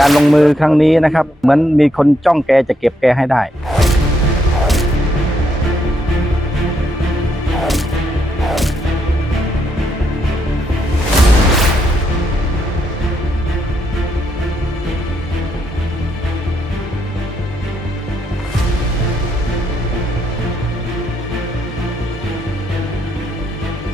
การลงมือครั้งนี้นะครับ เหมือนมีคนจ้องแกจะเก็บแกให้ได้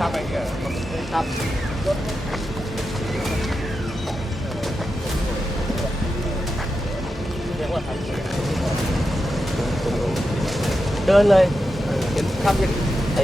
ครับไปเดินเลยเห็นครับเห็นไอ้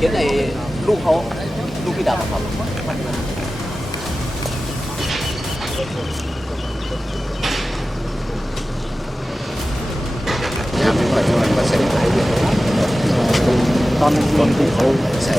เห็นไอ้ลูกเขาลูกพี่ดำอะครับตอนตอนที่เขาใส่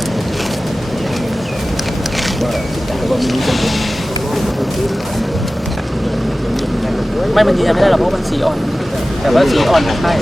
ไม่มันยืนยันไม่ได้หรอกเพราะมันสีอ่อน แต่ว่าสีอ่อนนะใช่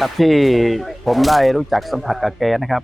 ครับที่ผมได้รู้จักสัมผัสกับแกนะครับ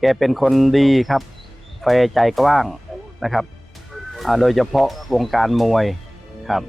แกเป็นคนดีครับแฟใจกว้างนะครับ โดยเฉพาะวงการมวยครับ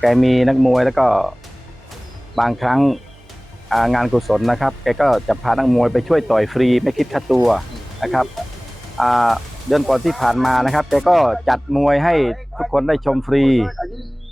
แกมีนักมวยแล้วก็บางครั้งางานกุศลนะครับ แกก็จะพานักมวยไปช่วยต่อยฟรีไม่คิดค่าตัวนะครับเดือนก่อนที่ผ่านมานะครับ แกก็จัดมวยให้ทุกคนได้ชมฟรี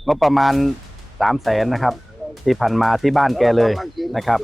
งบประมาณ3 0 0แสนนะครับ ที่ผ่านมาที่บ้านแกเลยนะครับ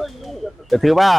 แต่ถือว่า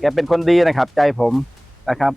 แกเป็นคนดีนะครับ ใจผมนะครับ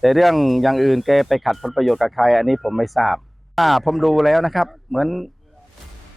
แต่เรื่องอย่างอื่นแกไปขัดผลประโยชน์กับใคร อันนี้ผมไม่ทราบอ่าผมดูแล้วนะครับ เหมือน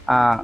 อ่า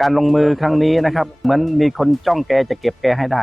การลงมือครั้งนี้นะครับ เหมือนมีคนจ้องแกจะเก็บแกให้ได้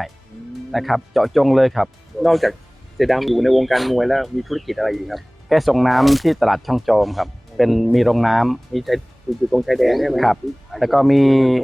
นะครับ เจาะจงเลยครับ นอกจากเจดำอยู่ในวงการมวยแล้วมีธุรกิจอะไรอีกครับ แกส่งน้ำที่ตลาดช่องจอมครับ เป็นมีโรงน้ำมีใจอยู่ตรงชายแดนใช่ไหมครับ แล้วก็มี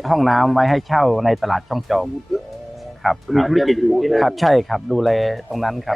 ห้องน้ำไว้ให้เช่าในตลาดช่องจอม ครับมีธุรกิจอยู่ที่นั่นครับใช่ครับดูแลตรงนั้นครับ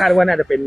คาดว่าน่าจะเป็น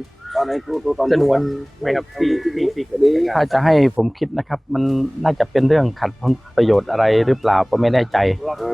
จำนวนไหมครับที่ที่ที่เกิดเหตุการถ้าณ์จะให้ผมคิดนะครับ มันน่าจะเป็นเรื่องขัดผลประโยชน์อะไรหรือเปล่าก็ไม่แน่ใจ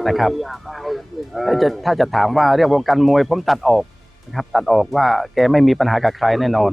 นะครับถ้าจะถ้าจะถามว่าเรียกวงการมวยผมตัดออกนะครับ ตัดออกว่าแกไม่มีปัญหากับใครแน่นอน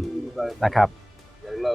นะครับ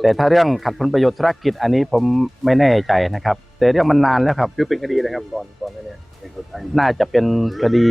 แต่ถ้าเรื่องขัดผลประโยชน์ธุรกิจอันนี้ผมไม่แน่ใจนะครับ แต่เรื่องมันนานแล้วครับ คือเป็นคดีอะไรครับก่อนก่อนหน้านี้น่าจะเป็นคดี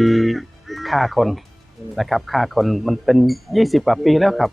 ฆ่าคนนะครับฆ่าคนมันเป็น 20 กว่าปีแล้วครับ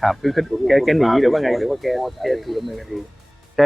ครับคือแกแกหนีหรือว่าไงหรือว่าแกแกถูกดำเนินคดีแก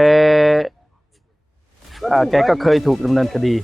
เอ่อแกก็เคยถูกดำเนินคดี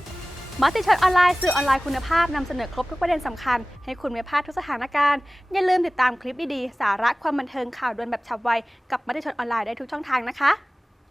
มัติชนออนไลน์สื่อออนไลน์คุณภาพนำเสนอครบทุกประเด็นสำคัญ ให้คุณไม่พลาดทุกสถานการณ์ อย่าลืมติดตามคลิปดีๆ สาระความบันเทิงข่าวด่วนแบบฉับไว กับมัติชนออนไลน์ได้ทุกช่องทางนะคะ